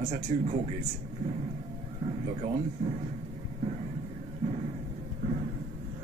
That's her two corgis. Look on.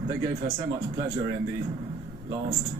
They gave her so much pleasure in the last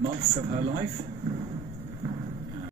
months of her life.